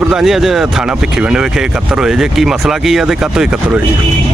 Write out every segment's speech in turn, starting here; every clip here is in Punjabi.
ਪ੍ਰਧਾਨ ਜੀ ਅੱਜ ਥਾਣਾ ਭਿੱਖੀਵਿੰਡ ਵਿਖੇ ਇਕੱਤਰ ਹੋਏ ਜੇ। ਕੀ ਮਸਲਾ ਕੀ ਹੈ ਤੇ ਕਦੋਂ ਇਕੱਤਰ ਹੋਏ ਜੀ?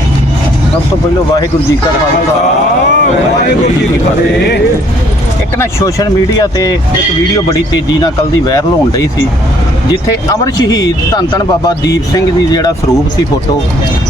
ਸਭ ਤੋਂ ਪਹਿਲਾਂ ਵਾਹਿਗੁਰੂ ਜੀ ਕਾ ਖਾਲਸਾ। ਵਾਹਿਗੁਰੂ ਜੀ ਕੀ ਫਤਿਹ। ਇੱਕ ਨਾ ਸੋਸ਼ਲ ਮੀਡੀਆ ਤੇ ਇੱਕ ਵੀਡੀਓ ਬੜੀ ਤੇਜ਼ੀ ਨਾਲ ਕੱਲ ਦੀ ਵਾਇਰਲ ਹੋਣ ਰਹੀ ਸੀ। ਜਿੱਥੇ ਅਮਰ ਸ਼ਹੀਦ ਧੰਨ ਧੰਨ ਬਾਬਾ ਦੀਪ ਸਿੰਘ ਦੀ ਜਿਹੜਾ ਸਰੂਪ ਸੀ ਫੋਟੋ,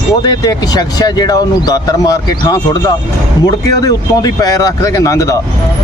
ਉਹਦੇ ਤੇ ਇੱਕ ਸ਼ਖਸ ਹੈ ਜਿਹੜਾ ਉਹਨੂੰ ਦਾਤਰ ਮਾਰ ਕੇ ਠਾਂ ਸੁੱਟਦਾ, ਮੁੜ ਕੇ ਉਹਦੇ ਉੱਤੋਂ ਦੀ ਪੈਰ ਰੱਖਦਾ ਕਿ ਲੰਘਦਾ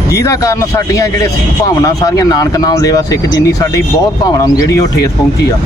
ਜਿਹਦਾ ਕਾਰਨ ਸਾਡੀਆਂ ਜਿਹੜੇ ਭਾਵਨਾ ਸਾਰੀਆਂ ਨਾਨਕ ਨਾਮ ਲੇਵਾ ਸਿੱਖ ਜਿੰਨੀ ਸਾਡੀ ਬਹੁਤ ਭਾਵਨਾ ਨੂੰ ਜਿਹੜੀ ਉਹ ਠੇਸ ਪਹੁੰਚੀ ਆ।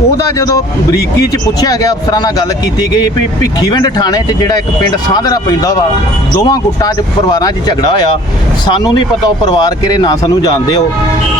ਉਹਦਾ ਜਦੋਂ ਬਰੀਕੀ 'ਚ ਪੁੱਛਿਆ ਗਿਆ, ਅਫਸਰਾਂ ਨਾਲ ਗੱਲ ਕੀਤੀ ਗਈ ਵੀ ਭਿੱਖੀਵਿੰਡ ਥਾਣੇ 'ਚ ਜਿਹੜਾ ਇੱਕ ਪਿੰਡ ਸਾਂਧਰਾ ਪੈਂਦਾ ਵਾ, ਦੋਵਾਂ ਗੁੱਟਾਂ 'ਚ ਪਰਿਵਾਰਾਂ 'ਚ ਝਗੜਾ ਹੋਇਆ। ਸਾਨੂੰ ਨਹੀਂ ਪਤਾ ਉਹ ਪਰਿਵਾਰ ਕਿਹੜੇ ਨਾਂ, ਸਾਨੂੰ ਜਾਣਦੇ ਹੋ।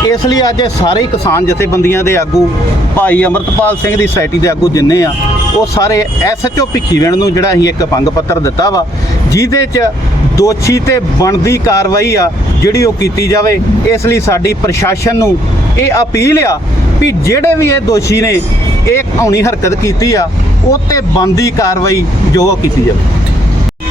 ਇਸ ਲਈ ਅੱਜ ਇਹ ਸਾਰੇ ਕਿਸਾਨ ਜਥੇਬੰਦੀਆਂ ਦੇ ਆਗੂ, ਭਾਈ ਅਮਰਤਪਾਲ ਸਿੰਘ ਦੀ ਸੋਸਾਇਟੀ ਦੇ ਆਗੂ ਜਿੰਨੇ ਆ, ਉਹ ਸਾਰੇ ਐਸਐਚਓ ਭਿੱਖੀਵਿੰਡ ਨੂੰ ਜਿਹੜਾ ਅਸੀਂ ਇੱਕ ਭੰਗ ਪੱਤਰ ਦਿੱਤਾ ਵਾ, ਜਿਹਦੇ 'ਚ ਦੋਸ਼ੀ ਤੇ ਬਣਦੀ ਕਾਰਵਾਈ ਆ, ਜਿਹੜੀ ਉਹ ਕੀਤੀ ਜਾਵੇ। ਇਸ ਲਈ ਸਾਡੀ ਪ੍ਰਸ਼ਾਸਨ ਨੂੰ ਇਹ ਅਪੀਲ ਆ ਵੀ ਜਿਹੜੇ ਵੀ ਇਹ ਦੋਸ਼ੀ ਨੇ ਇਹ ਘਾਉਣੀ ਹਰਕਤ ਕੀਤੀ ਆ ਉਹ ਤੇ ਬੰਦੀ ਕਾਰਵਾਈ ਜੋ ਕੀਤੀ ਜਾਵੇ।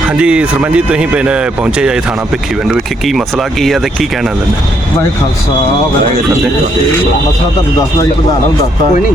ਹਾਂਜੀ ਸਰਪੰਚ ਜੀ ਤੁਸੀਂ ਪਿੰਡ ਪਹੁੰਚੇ ਜਾਏ ਥਾਣਾ ਭਿੱਖੀਵਿੰਡ ਵਿਖੇ। ਕੀ ਮਸਲਾ ਕੀ ਹੈ ਤੇ ਕੀ ਕਹਿਣਾ ਲੈਣਾ ਵਾਹਿ ਖਾਲਸਾ ਜੀ ਕੀ ਫਤਿਹ। ਮਸਲਾ ਤੁਹਾਨੂੰ ਦੱਸਦਾ ਜੀ ਪ੍ਰਧਾਨ ਨੂੰ ਦੱਸਤਾ। ਕੋਈ ਨਹੀਂ।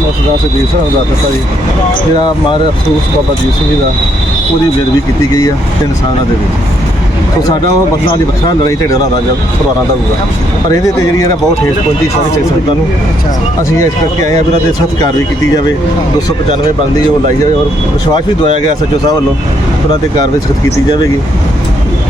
ਮਸਲਾ ਸੁਦੀਪ ਨੂੰ ਦੱਸ ਦਿੱਤਾ ਜੀ। ਜਿਹੜਾ ਮਾਰੇ ਅਫਸੋਸ ਬਾਬਾ ਦੀਪ ਸਿੰਘ ਜੀ ਦਾ। ਉਹਦੀ ਬੇਦਬੀ ਕੀਤੀ ਗਈ ਆ ਤਿੰਨ ਸਾਲਾਂ ਦੇ ਵਿੱਚ। ਸੋ ਸਾਡਾ ਉਹ ਮਸਲਾ ਦੀ ਵੱਖਰਾ ਲੜਾਈ ਝਗੜਾ ਦਾ ਜਾਂ ਪਰਿਵਾਰਾਂ ਦਾ ਹੋਊਗਾ। ਪਰ ਇਹਦੇ ਤੇ ਜਿਹੜੀ ਨਾ ਬਹੁਤ ਠੇਸ ਪਹੁੰਚੀ ਸਾਰੇ ਸਿੱਖ ਸੰਗਤਾਂ ਨੂੰ। ਅਸੀਂ ਇਸ ਕਰਕੇ ਆਏ ਆ ਵੀ ਉਹਨਾਂ ਦੇ ਸਖਤ ਕਾਰਵਾਈ ਕੀਤੀ ਜਾਵੇ 295 ਬਣਦੀ ਉਹ ਲਾਈ ਜਾਵੇ ਔਰ ਵਿਸ਼ਵਾਸ ਵੀ ਦਵਾਇਆ ਗਿਆ ਸੱਚੋ ਸਾਹਿਬ ਵੱਲੋਂ ਉਹਨਾਂ ਤੇ ਕਾਰਵਾਈ ਸਖਤ ਕੀਤੀ ਜਾਵੇਗੀ।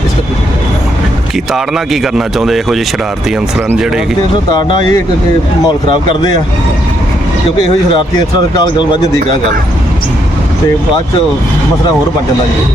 ਇਸ ਕਰਕੇ ਕੀ ਤਾੜਨਾ ਕੀ ਕਰਨਾ ਚਾਹੁੰਦੇ? ਇਹੋ ਜਿਹੇ ਸ਼ਰਾਰਤੀ ਅਨਸਰਾਂ ਨੂੰ ਜਿਹੜੇ ਕਿ ਤਾੜਨਾ ਇਹ ਮਾਹੌਲ ਖਰਾਬ ਕਰਦੇ ਆ ਕਿਉਂਕਿ ਇਹੋ ਜਿਹੀ ਸ਼ਰਾਰਤੀ ਤਰ੍ਹਾਂ ਦੇ ਨਾਲ ਗੱਲ ਵੱਧ ਜਾਂਦੀ ਗਾ ਗੱਲ। ਤੇ ਬਾਅਦ ਚ ਮਸਲਾ ਹੋਰ ਬਣ ਜਾਂਦਾ ਜੀ।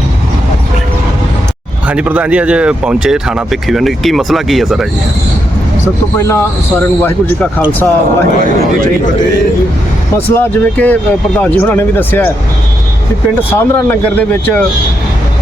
ਹਾਂਜੀ ਪ੍ਰਧਾਨ ਜੀ, ਅੱਜ ਪਹੁੰਚੇ ਥਾਣਾ ਭਿੱਖੀਵਿੰਡ ਕੀ ਮਸਲਾ ਕੀ ਹੈ ਸਰ ਜੀ? ਸਭ ਤੋਂ ਪਹਿਲਾਂ ਸਾਰਿਆਂ ਨੂੰ ਵਾਹਿਗੁਰੂ ਜੀ ਕਾ ਖਾਲਸਾ, ਵਾਹਿਗੁਰੂ ਜੀ ਕੀ ਫਤਿਹ। ਮਸਲਾ ਜਿਵੇਂ ਕਿ ਪ੍ਰਧਾਨ ਜੀ ਹੁਣਾਂ ਨੇ ਵੀ ਦੱਸਿਆ ਹੈ ਕਿ ਪਿੰਡ ਸਾਂਦਰਾ ਨਗਰ ਦੇ ਵਿੱਚ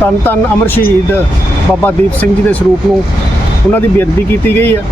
ਤਨ ਤਨ ਅਮਰ ਸ਼ਹੀਦ ਬਾਬਾ ਦੀਪ ਸਿੰਘ ਜੀ ਦੇ ਸਰੂਪ ਨੂੰ ਉਹਨਾਂ ਦੀ ਬੇਅਦਬੀ ਕੀਤੀ ਗਈ ਹੈ।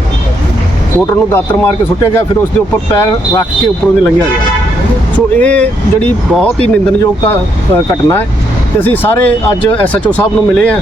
ਕੋਟਰ ਨੂੰ ਦਾਤਰ ਮਾਰ ਕੇ ਸੁੱਟਿਆ ਗਿਆ, ਫਿਰ ਉਸ ਦੇ ਉੱਪਰ ਪੈਰ ਰੱਖ ਕੇ ਉੱਪਰੋਂ ਦੀ ਲੰਘਿਆ ਗਿਆ। ਸੋ ਇਹ ਜਿਹੜੀ ਬਹੁਤ ਹੀ ਨਿੰਦਣਯੋਗ ਕ- ਘਟਨਾ ਹੈ। ਤੇ ਅਸੀਂ ਸਾਰੇ ਅੱਜ ਐਸਐਚਓ ਸਾਹਿਬ ਨੂੰ ਮਿਲੇ ਆ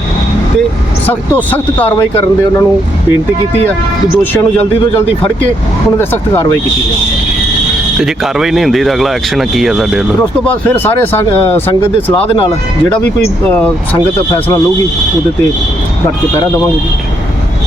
ਤੇ ਸਖਤ ਤੋਂ ਸਖਤ ਕਾਰਵਾਈ ਕਰਨ ਦੇ ਉਹਨਾਂ ਨੂੰ ਬੇਨਤੀ ਕੀਤੀ ਹੈ ਕਿ ਦੋਸ਼ੀਆਂ ਨੂੰ ਜਲਦੀ ਤੋਂ ਜਲਦੀ ਫੜ ਕੇ ਉਹਨਾਂ ਦੇ ਸਖਤ ਕਾਰਵਾਈ ਕੀਤੀ ਜਾਵੇ। ਤੇ ਜੇ ਕਾਰਵਾਈ ਨਹੀਂ ਹੁੰਦੀ ਤਾਂ ਅਗਲਾ ਐਕਸ਼ਨ ਕੀ ਹੈ ਤੁਹਾਡੇ ਫਿਰ ਵੱਲੋਂ ਉਸ ਤੋਂ ਬਾਅਦ ਫਿਰ ਸਾਰੇ ਸੰਗ- ਸੰਗਤ ਦੇ ਸਲਾਹ ਦੇ ਨਾਲ ਜਿਹੜਾ ਵੀ ਕੋਈ ਅ, ਸੰਗਤ ਫੈਸਲਾ ਲਊਗੀ ਉਹਦੇ ਤੇ ਡਟ ਕੇ ਪਹਿਰਾ ਦੇਵਾਂਗੇ ਜੀ।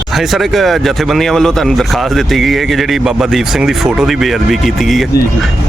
ਹਾਂਜੀ ਸਰ ਇੱਕ ਜਥੇਬੰਦੀਆਂ ਵੱਲੋਂ ਤੁਹਾਨੂੰ ਦਰਖਾਸਤ ਦਿੱਤੀ ਗਈ ਹੈ ਕਿ ਜਿਹੜੀ ਬਾਬਾ ਦੀਪ ਸਿੰਘ ਦੀ ਫੋਟੋ ਦੀ ਬੇਅਦਬੀ ਕੀਤੀ ਗਈ ਹੈ।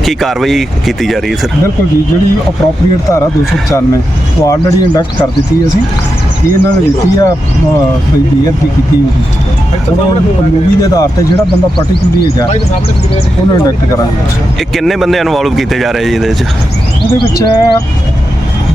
ਕੀ ਕਾਰਵਾਈ ਕੀਤੀ ਜਾ ਰਹੀ ਹੈ ਸਰ? ਬਿਲਕੁਲ ਜੀ ਜਿਹੜੀ ਅਪਰੋਪਰੀਏਟ ਧਾਰਾ 295 ਉਹ ਆਲਰੇਡੀ ਇੰਡਕਟ ਕਰ ਦਿੱਤੀ ਅਸੀਂ ਇਹ ਇਹਨਾਂ ਨੇ ਦਿੱਤੀ ਆ ਬਈ ਬੇਅਦਬੀ ਕੀਤੀ ਹੋਈ ਮੂਵੀ ਦੇ ਆਧਾਰ ਤੇ ਜਿਹੜਾ ਬੰਦਾ ਪਾਰਟਿਕੂਲਰਲੀ ਹੈਗਾ ਉਹਨੂੰ ਇੰਡਕਟ ਕਰਾਂਗੇ। ਇਹ ਕਿੰਨੇ ਬੰਦੇ ਇਨਵੋਲਵ ਕੀਤੇ ਜਾ ਰਹੇ ਜੀ ਇਹਦੇ ਵਿੱਚ? ਉਹਦੇ ਵਿੱਚ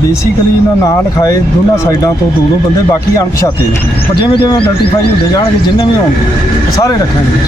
ਬੇਸਿਕਲੀ ਇਹਨਾਂ ਨਾਂ ਲਿਖਾਏ, ਦੋਨਾਂ ਸਾਈਡਾਂ ਤੋਂ ਦੋ ਦੋ ਬੰਦੇ, ਬਾਕੀ ਅਣਪਛਾਤੇ ਨੇ। ਪਰ ਜਿਵੇਂ ਜਿਵੇਂ ਆਇਡੈਂਟੀਫਾਈ ਹੁੰਦੇ ਜਾਣਗੇ, ਜਿੰਨੇ ਵੀ ਹੋਣਗੇ, ਉਹ ਸਾਰੇ ਰੱਖਾਂਗੇ